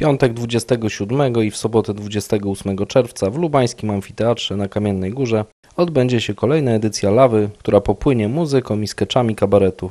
piątek 27 i w sobotę 28 czerwca w Lubańskim Amfiteatrze na Kamiennej Górze odbędzie się kolejna edycja Lawy, która popłynie muzyką i skeczami kabaretu.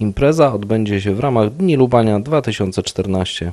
Impreza odbędzie się w ramach Dni Lubania 2014.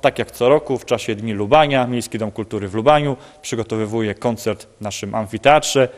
Tak jak co roku w czasie Dni Lubania Miejski Dom Kultury w Lubaniu przygotowywuje koncert w naszym amfiteatrze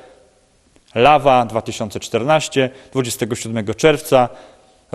Lawa 2014 27 czerwca.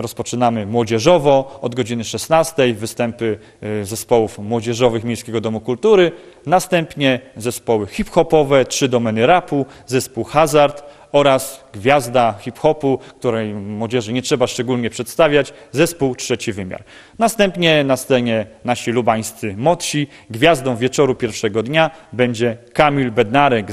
Rozpoczynamy młodzieżowo od godziny 16 występy y, zespołów młodzieżowych Miejskiego Domu Kultury, następnie zespoły hip-hopowe, trzy domeny rapu, zespół Hazard oraz gwiazda hip-hopu, której młodzieży nie trzeba szczególnie przedstawiać, zespół Trzeci Wymiar. Następnie na scenie nasi lubańscy młodsi. Gwiazdą wieczoru pierwszego dnia będzie Kamil Bednarek,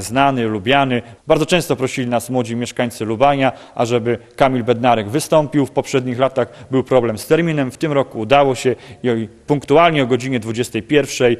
znany, lubiany. Bardzo często prosili nas młodzi mieszkańcy Lubania, ażeby Kamil Bednarek wystąpił. W poprzednich latach był problem z terminem, w tym roku udało się i punktualnie o godzinie 21 y,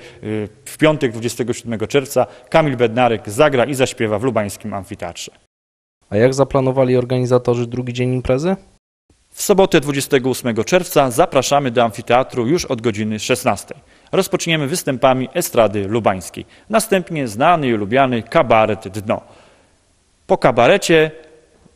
w piątek 27 czerwca Kamil Bednarek zagra i zaśpiewa w lubańskim amfiteatrze. A jak zaplanowali organizatorzy drugi dzień imprezy? W sobotę 28 czerwca zapraszamy do amfiteatru już od godziny 16. Rozpoczniemy występami estrady lubańskiej. Następnie znany i lubiany kabaret Dno. Po kabarecie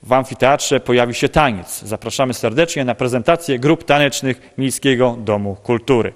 w amfiteatrze pojawi się taniec. Zapraszamy serdecznie na prezentację grup tanecznych Miejskiego Domu Kultury.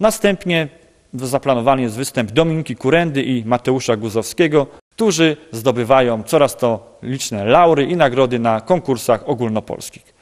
Następnie zaplanowany jest występ Dominiki Kurendy i Mateusza Guzowskiego, którzy zdobywają coraz to liczne laury i nagrody na konkursach ogólnopolskich.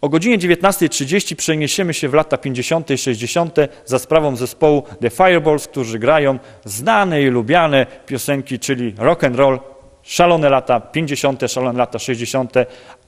O godzinie 19.30 przeniesiemy się w lata 50. i 60. za sprawą zespołu The Fireballs, którzy grają znane i lubiane piosenki, czyli rock and roll, szalone lata 50., szalone lata 60.,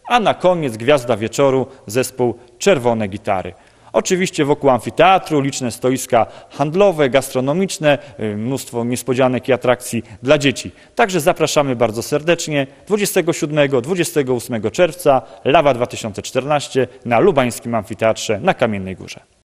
a na koniec gwiazda wieczoru zespół Czerwone Gitary. Oczywiście wokół amfiteatru liczne stoiska handlowe, gastronomiczne, y, mnóstwo niespodzianek i atrakcji dla dzieci. Także zapraszamy bardzo serdecznie 27-28 czerwca, Lawa 2014 na Lubańskim Amfiteatrze na Kamiennej Górze.